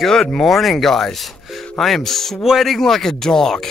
Good morning, guys. I am sweating like a dog.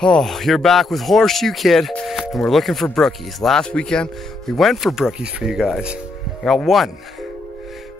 Oh, you're back with Horseshoe Kid, and we're looking for brookies. Last weekend, we went for brookies for you guys. I got one.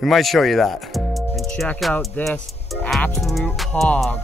We might show you that. And check out this absolute hog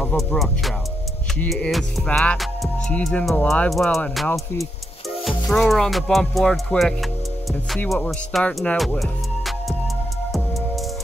of a brook trout. She is fat. She's in the live well and healthy. We'll throw her on the bump board quick and see what we're starting out with.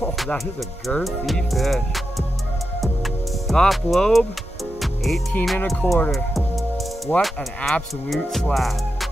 Oh, that is a girthy fish. Top lobe, 18 and a quarter. What an absolute slab.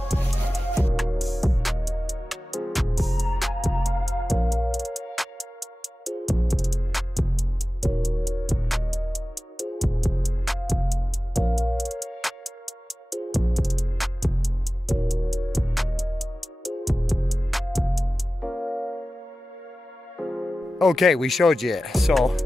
Okay, we showed you it. So,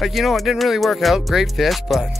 like, you know, it didn't really work out. Great fish, but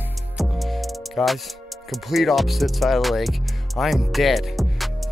guys, complete opposite side of the lake. I'm dead,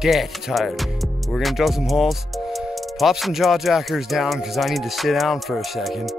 dead tired. We're gonna drill some holes, pop some JawJackers down because I need to sit down for a second.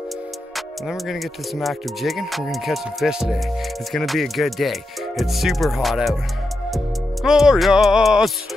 And then we're gonna get to some active jigging. We're gonna catch some fish today. It's gonna be a good day. It's super hot out. Glorious!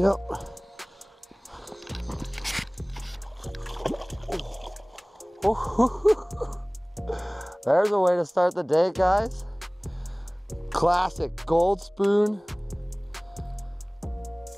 Yep. There's a way to start the day, guys. Classic gold spoon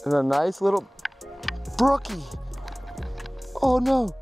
and a nice little brookie. Oh no.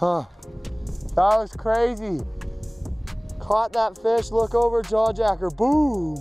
Huh. That was crazy. Caught that fish, look over, JawJacker, boom.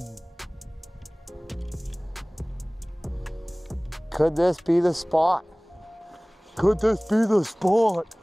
Could this be the spot? Could this be the spot?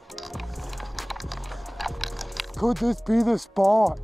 Could this be the spot?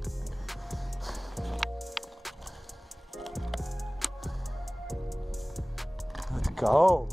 Let's go.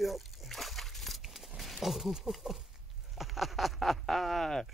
Yep. Oh.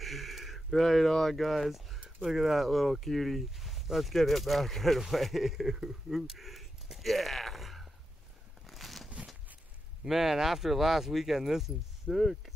right on, guys. Look at that little cutie. Let's get it back right away. yeah. Man, after last weekend, this is sick.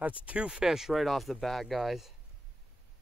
That's two fish right off the bat, guys.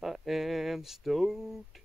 I am stoked.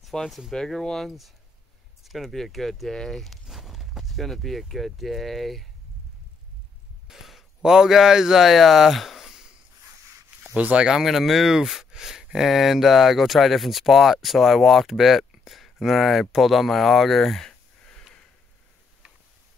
Let's find some bigger ones. It's gonna be a good day. It's gonna be a good day. Well, guys, I uh, was like, I'm gonna move and uh, go try a different spot. So I walked a bit and then I pulled on my auger.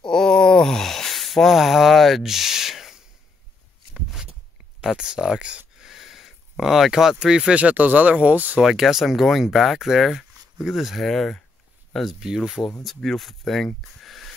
Oh, fudge. That sucks. Well, I caught three fish at those other holes, so I guess I'm going back there. Look at this hair. That is beautiful. It's a beautiful thing.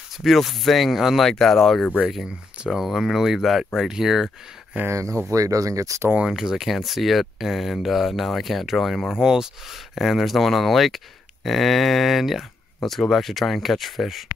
It's a beautiful thing, unlike that auger breaking. So I'm going to leave that right here, and hopefully it doesn't get stolen because I can't see it, and uh, now I can't drill any more holes, and there's no one on the lake. And yeah, let's go back to try and catch fish.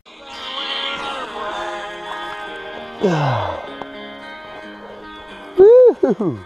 Woo!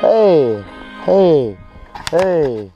Hey, hey, hey,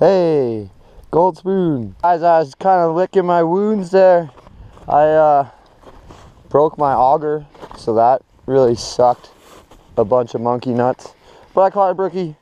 hey, gold spoon. Guys, I was kind of licking my wounds there. I uh, broke my auger, so that really sucked a bunch of monkey nuts. But I caught a brookie,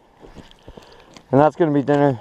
and that's gonna be dinner.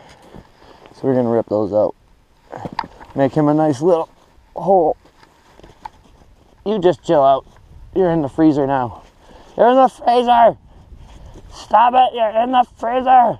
So we're gonna rip those out. Make him a nice little hole. You just chill out. You're in the freezer now. You're in the freezer! Stop it, you're in the freezer.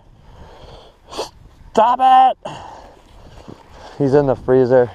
Stop it. He's in the freezer.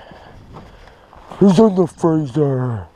He's in the freezer.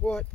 What?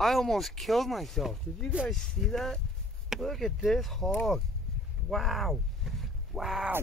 I almost killed myself. Did you guys see that? Look at this hog. Wow. Wow.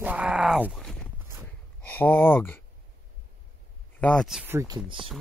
Wow. Hog. That's freaking sweet.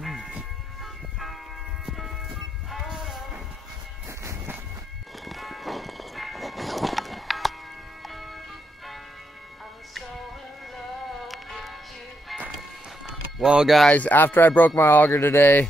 Well, guys, after I broke my auger today,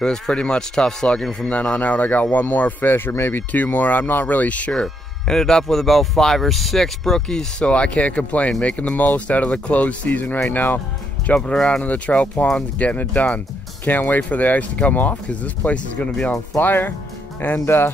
it was pretty much tough slugging from then on out. I got one more fish or maybe two more. I'm not really sure. Ended up with about five or six brookies, so I can't complain. Making the most out of the closed season right now. Jumping around in the trout ponds, getting it done. Can't wait for the ice to come off because this place is going to be on fire. And, uh,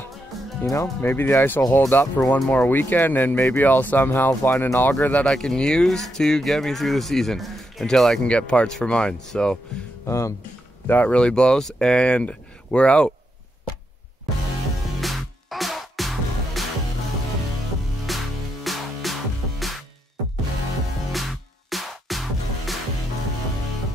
you know, maybe the ice will hold up for one more weekend and maybe I'll somehow find an auger that I can use to get me through the season until I can get parts for mine. So um, that really blows, and we're out.